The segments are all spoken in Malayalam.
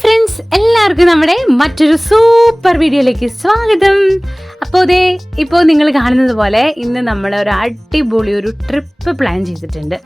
ഫ്രണ്ട്സ് എല്ലാവർക്കും നമ്മുടെ മറ്റൊരു സൂപ്പർ വീഡിയോയിലേക്ക് സ്വാഗതം. അപ്പോൾ ഇതേ ഇപ്പോൾ നിങ്ങൾ കാണുന്നത് പോലെ ഇന്ന് നമ്മൾ ഒരു അടിപൊളി ഒരു ട്രിപ്പ് പ്ലാൻ ചെയ്തിട്ടുണ്ട്.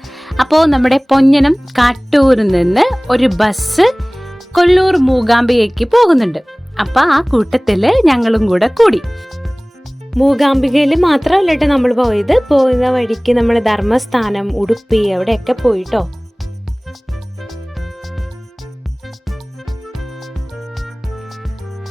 അപ്പോൾ നമ്മുടെ പൊന്നനം കാട്ടൂരിൽ നിന്ന് ഒരു ബസ് കൊല്ലൂർ മൂകാംബികയ്ക്ക് പോകുന്നുണ്ട്. അപ്പോൾ ആ കൂട്ടത്തിൽ ഞങ്ങളും കൂടെ കൂടി. മൂകാംബികയിൽ മാത്രമല്ലട്ടോ നമ്മൾ പോയത്. പോകുന്ന വഴിക്ക് നമ്മൾ ധർമ്മസ്ഥാനം ഉടുപ്പി അവിടെയൊക്കെ പോയിട്ടോ?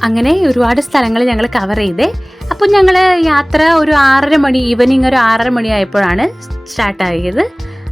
അങ്ങനെ ഒരുപാട് സ്ഥലങ്ങൾ ഞങ്ങൾ കവർ ചെയ്തേ. അപ്പോൾ ഞങ്ങൾ യാത്ര ഒരു ആറര മണി ഈവനിങ് ഒരു ആറര മണി ആയപ്പോഴാണ് സ്റ്റാർട്ടായത്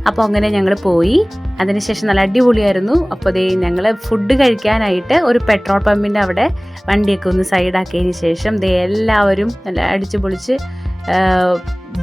അപ്പോൾ അങ്ങനെ ഞങ്ങൾ പോയി. അതിനുശേഷം നല്ല അടിപൊളിയായിരുന്നു. അപ്പോൾ ദേ ഞങ്ങൾ ഫുഡ് കഴിക്കാനായിട്ട് ഒരു പെട്രോൾ പമ്പിന്റെ അവിടെ വണ്ടിയൊക്കെ ഒന്ന് സൈഡാക്കിയതിന് ശേഷം ദേ എല്ലാവരും നല്ല അടിച്ചു പൊളിച്ച്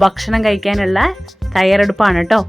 ഭക്ഷണം കഴിക്കാനുള്ള തയ്യാറെടുപ്പാണ് കേട്ടോ.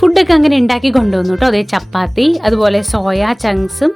ഫുഡൊക്കെ അങ്ങനെ ഉണ്ടാക്കി കൊണ്ടുവന്നു കേട്ടോ. അതേ ചപ്പാത്തി അതുപോലെ സോയാ ചങ്ക്സും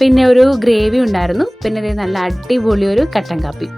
പിന്നെ ഒരു ഗ്രേവി ഉണ്ടായിരുന്നു. പിന്നെ ദേ നല്ല അടിപൊളി ഒരു കട്ടൻ കാപ്പി.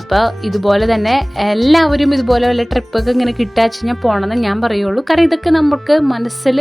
അപ്പോൾ ഇതുപോലെ തന്നെ എല്ലാവരും ഇതുപോലെ വല്ല ട്രിപ്പൊക്കെ ഇങ്ങനെ കിട്ടാച്ച് കഴിഞ്ഞാൽ പോകണമെന്ന് ഞാൻ പറയുള്ളൂ. കാരണം ഇതൊക്കെ നമുക്ക് മനസ്സിൽ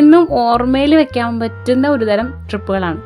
എന്നും ഓർമ്മയിൽ വെക്കാൻ പറ്റുന്ന ഒരു തരം ട്രിപ്പുകളാണ്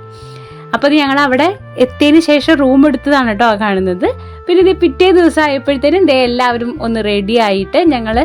അപ്പോൾ ഞങ്ങൾ അവിടെ എത്തിയതിന് ശേഷം റൂം എടുത്തതാണ് കേട്ടോ കാണുന്നത്. പിന്നെ ഇത് പിറ്റേ ദിവസം ആയപ്പോഴത്തേനും ദേ എല്ലാവരും ഒന്ന് റെഡി ആയിട്ട് ഞങ്ങൾ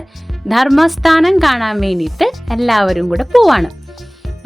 ധർമ്മസ്ഥാനം കാണാൻ വേണ്ടിയിട്ട് എല്ലാവരും കൂടെ പോവാണ്.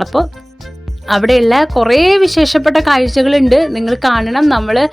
അപ്പോൾ അവിടെയുള്ള കുറേ വിശേഷപ്പെട്ട കാഴ്ചകളുണ്ട്. നിങ്ങൾ കാണണം. നമ്മൾ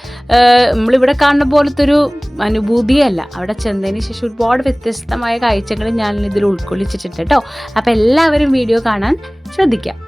നമ്മളിവിടെ കാണുന്ന പോലത്തെ ഒരു അനുഭൂതിയല്ല. അവിടെ ചെന്നതിന് ശേഷം ഒരുപാട് വ്യത്യസ്തമായ കാഴ്ചകൾ ഞാൻ ഇതിൽ ഉൾക്കൊള്ളിച്ചിട്ടുണ്ട് കേട്ടോ. അപ്പോൾ എല്ലാവരും വീഡിയോ കാണാൻ ശ്രദ്ധിക്കാം.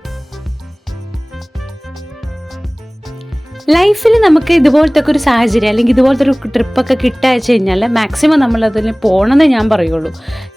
ലൈഫിൽ നമുക്ക് ഇതുപോലത്തെ ഒരു സാഹചര്യം അല്ലെങ്കിൽ ഇതുപോലത്തെ ഒരു ട്രിപ്പൊക്കെ കിട്ടാച്ച് കഴിഞ്ഞാൽ മാക്സിമം നമ്മൾ അതിന് പോകണമെന്ന് ഞാൻ പറയുള്ളൂ.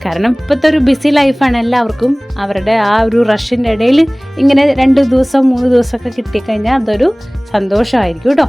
കാരണം ഇപ്പോഴത്തെ ഒരു ബിസി ലൈഫാണ് എല്ലാവർക്കും. അവരുടെ ആ ഒരു റഷിന്റെ ഇടയിൽ ഇങ്ങനെ രണ്ട് ദിവസം മൂന്ന് ദിവസമൊക്കെ കിട്ടിക്കഴിഞ്ഞാൽ അതൊരു സന്തോഷമായിരിക്കും കേട്ടോ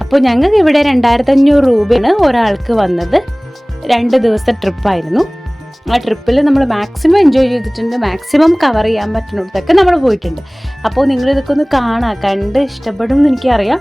അപ്പോൾ ഞങ്ങൾക്ക് ഇവിടെ രണ്ടായിരത്തി അഞ്ഞൂറ് രൂപയാണ് ഒരാൾക്ക് വന്നത്. രണ്ട് ദിവസത്തെ ട്രിപ്പായിരുന്നു ആ ട്രിപ്പിൽ നമ്മൾ മാക്സിമം എൻജോയ് ചെയ്തിട്ടുണ്ട് മാക്സിമം കവർ ചെയ്യാൻ പറ്റുന്നിടത്തൊക്കെ നമ്മൾ പോയിട്ടുണ്ട്. അപ്പോൾ നിങ്ങൾ ഇതൊക്കെ ഒന്ന് കാണാം കണ്ട് ഇഷ്ടപ്പെടും എന്ന് എനിക്കറിയാം.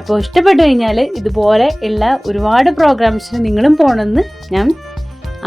അപ്പോൾ ഇഷ്ടപ്പെട്ടു കഴിഞ്ഞാൽ ഇതുപോലെ ഉള്ള ഒരുപാട് പ്രോഗ്രാംസിന് നിങ്ങളും പോകണമെന്ന് ഞാൻ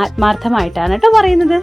ആത്മാർത്ഥമായിട്ടാണ് കേട്ടോ പറയുന്നത്.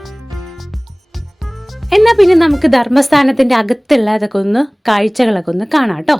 എന്നാൽ പിന്നെ നമുക്ക് ധർമ്മസ്ഥാനത്തിന്റെ അകത്തുള്ള അതൊക്കെ ഒന്ന് കാഴ്ചകളൊക്കെ ഒന്ന് കാണാം കേട്ടോ.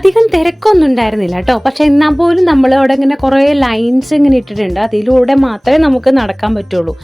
അധികം തിരക്കൊന്നും ഉണ്ടായിരുന്നില്ല കേട്ടോ. പക്ഷെ എന്നാൽ പോലും നമ്മളവിടെ ഇങ്ങനെ കുറേ ലൈൻസ് ഇങ്ങനെ ഇട്ടിട്ടുണ്ട്. അതിലൂടെ മാത്രമേ നമുക്ക് നടക്കാൻ പറ്റുള്ളൂ.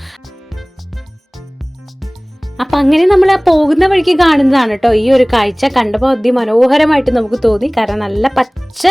അപ്പം അങ്ങനെ നമ്മൾ ആ പോകുന്ന വഴിക്ക് കാണുന്നതാണ് കേട്ടോ. ഈ ഒരു കാഴ്ച കണ്ടപ്പോൾ അതിമനോഹരമായിട്ട് നമുക്ക് തോന്നി. കാരണം നല്ല പച്ച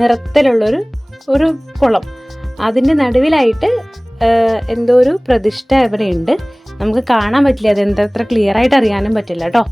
നിറത്തിലുള്ളൊരു ഒരു കുളം. അതിന്റെ നടുവിലായിട്ട് എന്തോ ഒരു പ്രതിഷ്ഠ ഇവിടെയുണ്ട്. നമുക്ക് കാണാൻ പറ്റില്ല. അത് എന്തത്ര ക്ലിയർ ആയിട്ട് അറിയാനും പറ്റില്ല കേട്ടോ.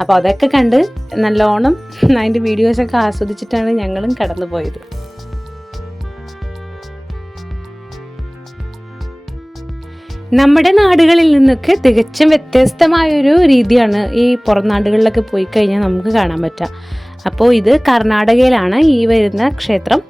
അപ്പോൾ അതൊക്കെ കണ്ട് നല്ലോണം അതിന്റെ വീഡിയോസൊക്കെ ആസ്വദിച്ചിട്ടാണ് ഞങ്ങളും കടന്നു പോയത്. നമ്മുടെ നാടുകളിൽ നിന്നൊക്കെ തികച്ചും വ്യത്യസ്തമായൊരു രീതിയാണ് ഈ പുറം നാടുകളിലൊക്കെ പോയി കഴിഞ്ഞാൽ നമുക്ക് കാണാൻ പറ്റുക. അപ്പോൾ ഇത് കർണാടകയിലാണ് ഈ വരുന്ന ക്ഷേത്രം.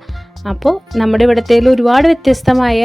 അപ്പോൾ നമ്മുടെ ഇവിടത്തേൽ ഒരുപാട് വ്യത്യസ്തമായ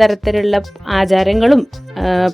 തരത്തിലുള്ള ആചാരങ്ങളും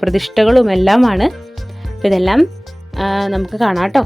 പ്രതിഷ്ഠകളും എല്ലാമാണ്. ഇതെല്ലാം നമുക്ക് കാണാം കേട്ടോ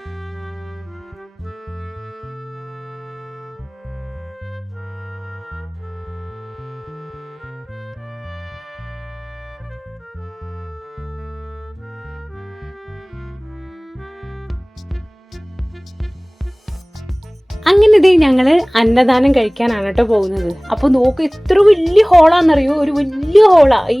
അങ്ങനെ ഇതേ ഞങ്ങൾ അന്നദാനം കഴിക്കാനാണ് കേട്ടോ പോകുന്നത്. അപ്പോൾ നോക്ക് ഇത്ര വലിയ ഹോളാണെന്നറിയോ ഒരു വലിയ ഹോളാ ഈ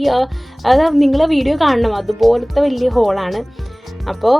അത് നിങ്ങളെ വീഡിയോ കാണണം. അതുപോലത്തെ വലിയ ഹോളാണ് അപ്പോൾ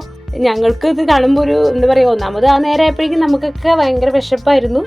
ഞങ്ങൾക്ക് ഇത് കാണുമ്പോൾ ഒരു എന്താ പറയുക ഒന്നാമത് ആ നേരം ആയപ്പോഴേക്കും നമുക്കൊക്കെ ഭയങ്കര വിശപ്പായിരുന്നു.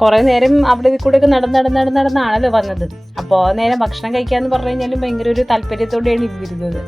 കുറേ നേരം അവിടെ ഇതിൽ കൂടെ ഒക്കെ നടന്ന് നടന്ന് നടന്ന് നടന്നാണല്ലോ വന്നത്. അപ്പോൾ നേരം ഭക്ഷണം കഴിക്കാന്ന് പറഞ്ഞു കഴിഞ്ഞാലും ഭയങ്കര ഒരു താല്പര്യത്തോടെയാണ് ഇരുന്നിരുന്നത്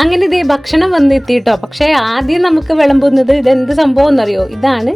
അങ്ങനെ ഇതേ ഭക്ഷണം വന്നെത്തിയിട്ടോ. പക്ഷേ ആദ്യം നമുക്ക് വിളമ്പുന്നത് ഇതെന്ത് സംഭവം എന്നറിയോ ഇതാണ്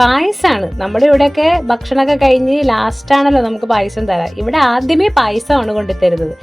പായസമാണ് നമ്മുടെ ഇവിടെയൊക്കെ ഭക്ഷണമൊക്കെ കഴിഞ്ഞ് ലാസ്റ്റാണല്ലോ നമുക്ക് പായസം തരാം. ഇവിടെ ആദ്യമേ പായസമാണ് കൊണ്ടുതരുന്നത്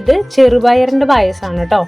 ഇത് ചെറുപയറിന്റെ പായസമാണ് കേട്ടോ.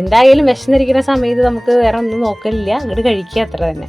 എന്തായാലും വിശന്നിരിക്കുന്ന സമയത്ത് നമുക്ക് വേറെ ഒന്നും നോക്കലില്ല. അങ്ങോട്ട് കഴിക്കുക അത്ര തന്നെ.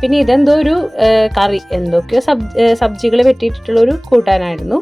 പിന്നെ ഇതെന്തോ ഒരു കറി. എന്തൊക്കെയോ സബ് സബ്ജികൾ വെട്ടിയിട്ടുള്ള ഒരു കൂട്ടാനായിരുന്നു.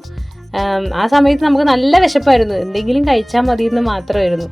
ആം, സമയത്ത് നമുക്ക് നല്ല വിശപ്പായിരുന്നു. എന്തെങ്കിലും കഴിച്ചാൽ മതി എന്ന് മാത്രമായിരുന്നു.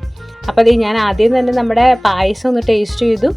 അപ്പോൾ അതേ ഞാൻ ആദ്യം തന്നെ നമ്മുടെ പായസം ഒന്ന് ടേസ്റ്റ് ചെയ്തു.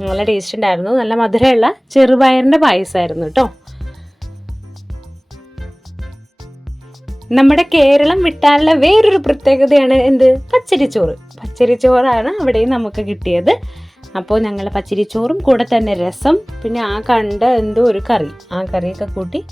നല്ല ടേസ്റ്റ് ഉണ്ടായിരുന്നു. നല്ല മധുരമുള്ള ചെറുപയറിന്റെ പായസമായിരുന്നു കേട്ടോ നമ്മുടെ കേരളം വിട്ടാലുള്ള വേറൊരു പ്രത്യേകതയാണ് എന്ത്? പച്ചരിച്ചോറ്. പച്ചരിച്ചോറാണ് അവിടെയും നമുക്ക് കിട്ടിയത്. അപ്പോൾ ഞങ്ങൾ പച്ചരിച്ചോറും കൂടെ തന്നെ രസം പിന്നെ ആ കണ്ട എന്തോ ഒരു കറി. ആ കറിയൊക്കെ കൂട്ടി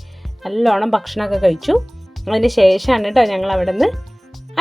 നല്ലോണം ഭക്ഷണമൊക്കെ കഴിച്ചു. അതിന് ശേഷമാണ് കേട്ടോ ഞങ്ങൾ അവിടെ നിന്ന്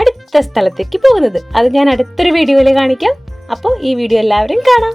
അടുത്ത സ്ഥലത്തേക്ക് പോകുന്നത്. അത് ഞാൻ അടുത്തൊരു വീഡിയോയിൽ കാണിക്കാം. അപ്പോൾ ഈ വീഡിയോ എല്ലാവരും കാണാം.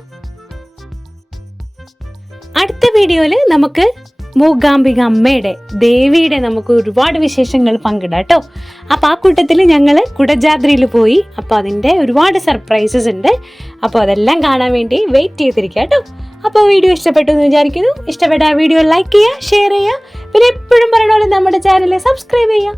അടുത്ത വീഡിയോയിൽ നമുക്ക് മൂകാംബിക അമ്മയുടെ ദേവിയുടെ നമുക്ക് ഒരുപാട് വിശേഷങ്ങൾ പങ്കിടാം കേട്ടോ അപ്പോൾ ആ കൂട്ടത്തിൽ ഞങ്ങൾ കുടജാദ്രിയിൽ പോയി. അപ്പോൾ അതിന്റെ ഒരുപാട് സർപ്രൈസസ് ഉണ്ട്. അപ്പോൾ അതെല്ലാം കാണാൻ വേണ്ടി വെയിറ്റ് ചെയ്തിരിക്കുക കേട്ടോ അപ്പോൾ വീഡിയോ ഇഷ്ടപ്പെട്ടു എന്ന് വിചാരിക്കുന്നു. ഇഷ്ടപ്പെട്ട വീഡിയോ ലൈക്ക് ചെയ്യുക ഷെയർ ചെയ്യുക. പിന്നെ എപ്പോഴും പറയണ പോലെ നമ്മുടെ ചാനൽ സബ്സ്ക്രൈബ് ചെയ്യാം.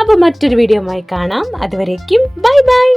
അപ്പോൾ മറ്റൊരു വീഡിയോ കാണാം. അതുവരേക്കും ബൈ ബൈ.